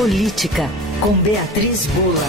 Política, com Beatriz Bula.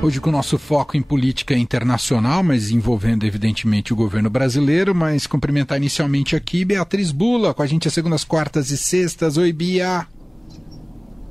Hoje com o nosso foco em política internacional, mas envolvendo evidentemente o governo brasileiro, mas cumprimentar inicialmente aqui Beatriz Bula, com a gente às segundas, quartas e sextas. Oi, Bia.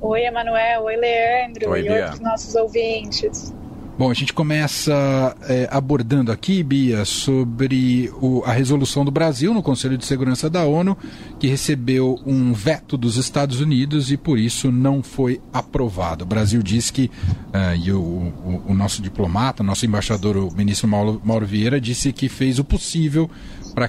Oi, Emanuel. Oi, Leandro. Oi, e Bia. outros nossos ouvintes. Bom, a gente começa é, abordando aqui, Bia, sobre o, a resolução do Brasil no Conselho de Segurança da ONU, que recebeu um veto dos Estados Unidos e por isso não foi aprovado. O Brasil diz que, uh, e o, o, o, nosso diplomata, nosso embaixador, o ministro Mauro, Mauro Vieira, disse que fez o possível para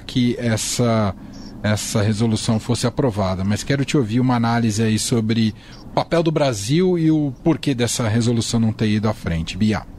que essa, essa resolução fosse aprovada. Mas quero te ouvir uma análise aí sobre o papel do Brasil e o porquê dessa resolução não ter ido à frente. Bia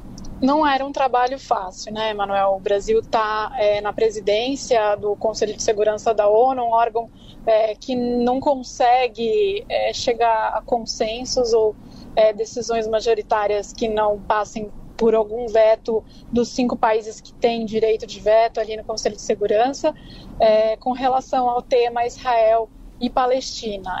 não era um trabalho fácil, né, Emanuel? O Brasil está é, na presidência do Conselho de Segurança da ONU, um órgão é, que não consegue é, chegar a consensos ou é, decisões majoritárias que não passem por algum veto dos cinco países que têm direito de veto ali no Conselho de Segurança, é, com relação ao tema Israel e Palestina.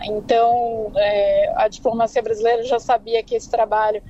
Então, é, a diplomacia brasileira já sabia que esse trabalho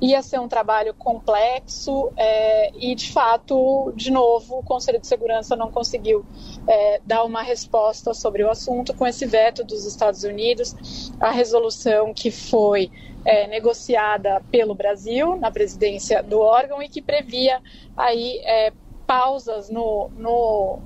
ia ser um trabalho complexo é, e, de fato, de novo, o Conselho de Segurança não conseguiu é, dar uma resposta sobre o assunto com esse veto dos Estados Unidos. A resolução que foi é, negociada pelo Brasil na presidência do órgão e que previa aí é, pausas no, no,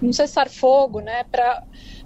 no cessar-fogo, né, para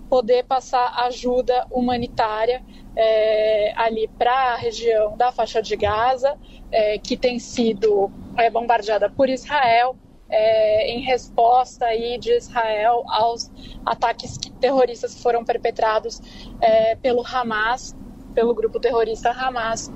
poder passar ajuda humanitária é, ali para a região da faixa de Gaza, é, que tem sido é, bombardeada por Israel, é, em resposta aí de Israel aos ataques terroristas que foram perpetrados é, pelo Hamas, pelo grupo terrorista Hamas,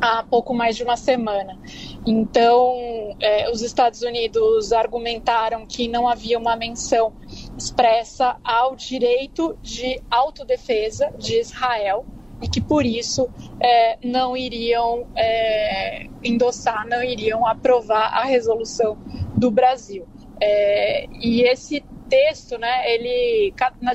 há pouco mais de uma semana. Então, é, os Estados Unidos argumentaram que não havia uma menção expressa ao direito de autodefesa de Israel e que por isso é, não iriam é, endossar, não iriam aprovar a resolução do Brasil. É, e esse texto, né, ele na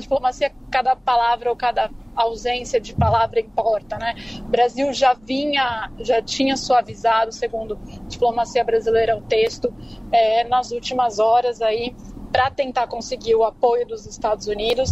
diplomacia cada palavra ou cada ausência de palavra importa, né? O Brasil já vinha, já tinha suavizado, segundo a diplomacia brasileira, o texto é, nas últimas horas aí para tentar conseguir o apoio dos Estados Unidos,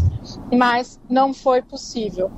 mas não foi possível.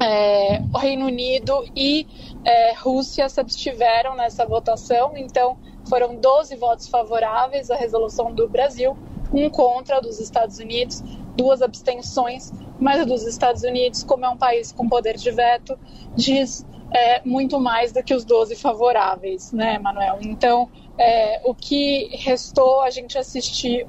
É, o Reino Unido e é, Rússia se abstiveram nessa votação, então foram 12 votos favoráveis à resolução do Brasil, um contra dos Estados Unidos, duas abstenções, mas dos Estados Unidos, como é um país com poder de veto, diz é, muito mais do que os 12 favoráveis, né, Manuel? Então, é, o que restou a gente assistir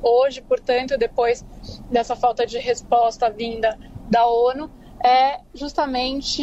hoje, portanto, depois dessa falta de resposta vinda da ONU, é justamente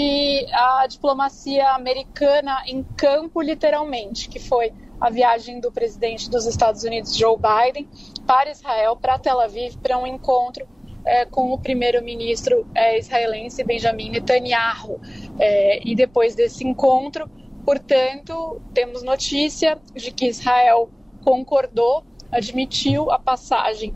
a diplomacia americana em campo, literalmente, que foi a viagem do presidente dos Estados Unidos, Joe Biden, para Israel, para Tel Aviv, para um encontro é, com o primeiro-ministro é, israelense Benjamin Netanyahu. É, e depois desse encontro, portanto, temos notícia de que Israel concordou, admitiu a passagem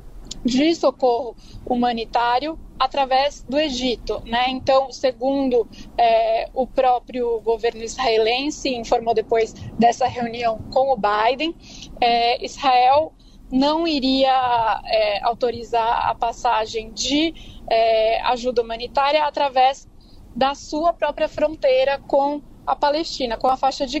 de socorro humanitário através do Egito, né? Então, segundo é, o próprio governo israelense informou depois dessa reunião com o Biden, é, Israel não iria é, autorizar a passagem de é, ajuda humanitária através da sua própria fronteira com a Palestina, com a faixa de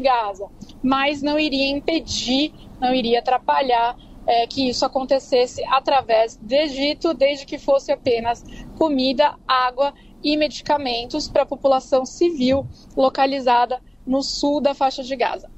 Gaza, mas não iria impedir, não iria atrapalhar é, que isso acontecesse através do Egito, desde que fosse apenas comida, água e medicamentos para a população civil localizada no sul da faixa de Gaza.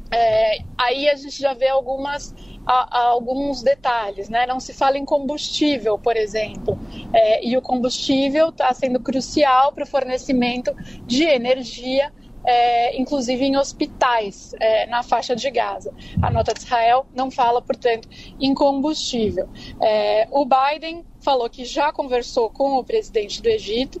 É, aí a gente já vê algumas a, a alguns detalhes, né? Não se fala em combustível, por exemplo, é, e o combustível está sendo crucial para o fornecimento de energia é, inclusive em hospitais é, na faixa de Gaza. A nota de Israel não fala, portanto, em combustível. É, o Biden falou que já conversou com o presidente do Egito,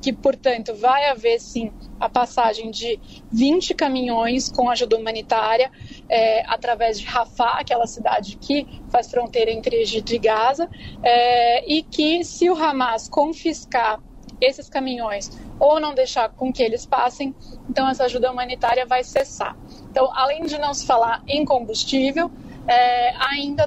que, portanto, vai haver sim a passagem de 20 caminhões com ajuda humanitária é, através de Rafah, aquela cidade que faz fronteira entre Egito e Gaza, é, e que, se o Hamas confiscar esses caminhões ou não deixar com que eles passem, então essa ajuda humanitária vai cessar. Então, além de não se falar em combustível, é, ainda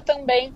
também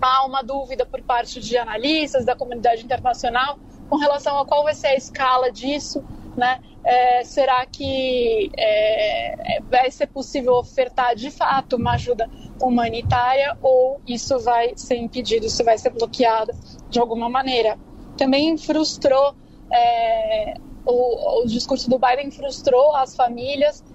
há uma dúvida por parte de analistas da comunidade internacional com relação a qual vai ser a escala disso, né? É, será que é, vai ser possível ofertar de fato uma ajuda humanitária ou isso vai ser impedido, isso vai ser bloqueado de alguma maneira? Também frustrou é, o, o, discurso do Biden frustrou as famílias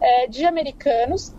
é, de americanos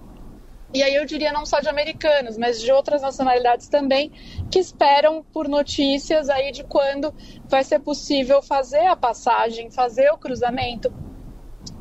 e aí eu diria não só de americanos, mas de outras nacionalidades também, que esperam por notícias aí de quando vai ser possível fazer a passagem, fazer o cruzamento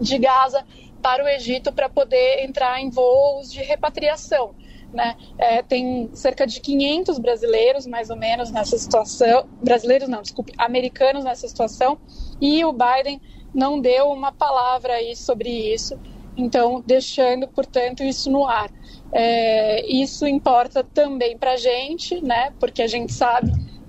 de Gaza para o Egito para poder entrar em voos de repatriação. Né? É, tem cerca de 500 brasileiros, mais ou menos, nessa situação. Brasileiros não, desculpe, americanos nessa situação. E o Biden não deu uma palavra aí sobre isso então deixando, portanto, isso no ar. É, isso importa também para a gente, né? Porque a gente sabe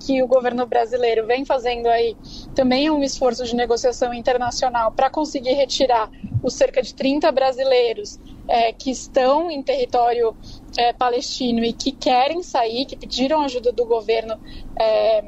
que o governo brasileiro vem fazendo aí também um esforço de negociação internacional para conseguir retirar os cerca de 30 brasileiros é, que estão em território é, palestino e que querem sair, que pediram ajuda do governo é,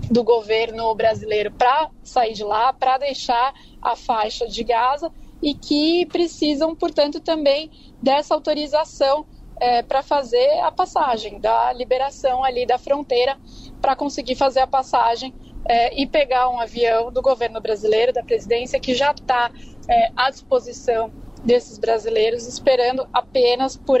do governo brasileiro para sair de lá, para deixar a faixa de Gaza e que precisam, portanto, também dessa autorização é, para fazer a passagem, da liberação ali da fronteira para conseguir fazer a passagem é, e pegar um avião do governo brasileiro, da presidência, que já está é, à disposição desses brasileiros, esperando apenas por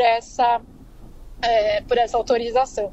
essa, é, por essa autorização.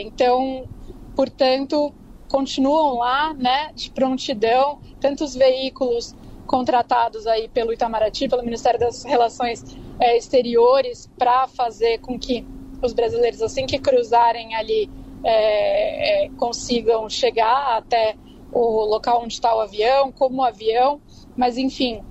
Então, portanto, continuam lá, né, de prontidão, tantos veículos contratados aí pelo Itamaraty, pelo Ministério das Relações Exteriores, para fazer com que os brasileiros, assim que cruzarem ali, é, é, consigam chegar até o local onde está o avião, como o avião, mas enfim,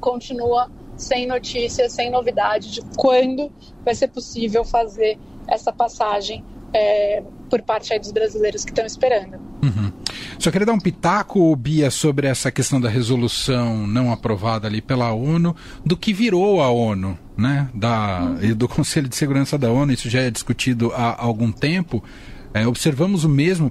continua sem notícias, sem novidade de quando vai ser possível fazer essa passagem é, por parte dos brasileiros que estão esperando. Uhum. Só queria dar um pitaco, Bia, sobre essa questão da resolução não aprovada ali pela ONU, do que virou a ONU, né? Da. Do Conselho de Segurança da ONU, isso já é discutido há algum tempo. É, observamos o mesmo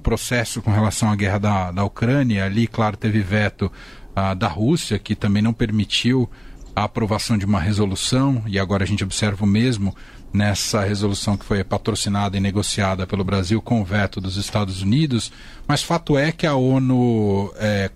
processo com relação à guerra da, da Ucrânia. Ali, claro, teve veto ah, da Rússia, que também não permitiu a aprovação de uma resolução, e agora a gente observa o mesmo nessa resolução que foi patrocinada e negociada pelo Brasil com o veto dos Estados Unidos, mas fato é que a ONU é,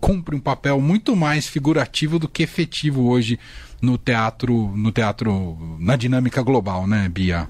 cumpre um papel muito mais figurativo do que efetivo hoje no teatro, no teatro, na dinâmica global, né, Bia?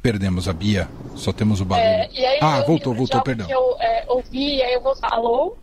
Perdemos a Bia, só temos o barulho. É, ah, voltou, voltou, perdão. Eu é, ouvi, aí eu vou. Alô?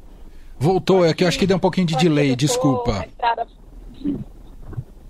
Voltou, é que eu acho que deu um pouquinho de delay, desculpa.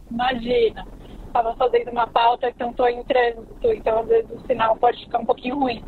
Imagina. Estava fazendo uma pauta, então estou em trânsito, então às vezes o sinal pode ficar um pouquinho ruim.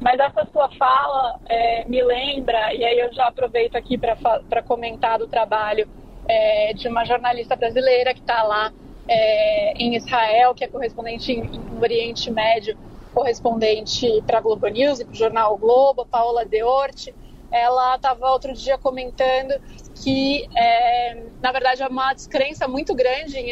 Mas essa sua fala é, me lembra, e aí eu já aproveito aqui para comentar do trabalho é, de uma jornalista brasileira que está lá é, em Israel, que é correspondente no Oriente Médio, correspondente para a Globo News e para o jornal Globo, Paola Deorte. Ela estava outro dia comentando que, é, na verdade, há uma descrença muito grande em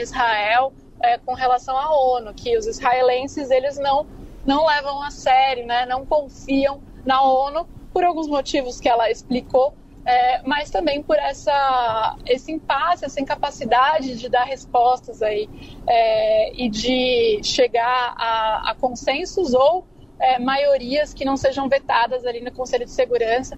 Israel é, com relação à ONU, que os israelenses eles não, não levam a sério, né, não confiam na ONU por alguns motivos que ela explicou, é, mas também por essa, esse impasse, essa incapacidade de dar respostas aí é, e de chegar a, a consensos ou é, maiorias que não sejam vetadas ali no Conselho de Segurança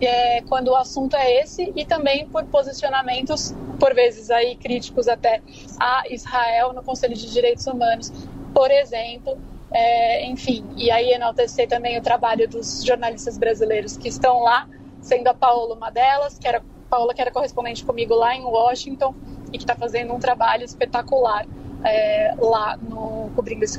é, quando o assunto é esse e também por posicionamentos, por vezes aí críticos até a Israel no Conselho de Direitos Humanos, por exemplo. É, enfim, e aí enaltecer também o trabalho dos jornalistas brasileiros que estão lá, sendo a Paola uma delas, que era Paola que era correspondente comigo lá em Washington e que está fazendo um trabalho espetacular é, lá no cobrindo esse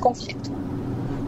conflito.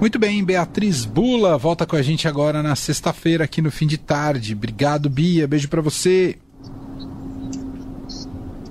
Muito bem, Beatriz Bula volta com a gente agora na sexta-feira aqui no fim de tarde. Obrigado, Bia. Beijo para você.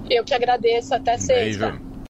Eu que agradeço. Até sexta. Beijo.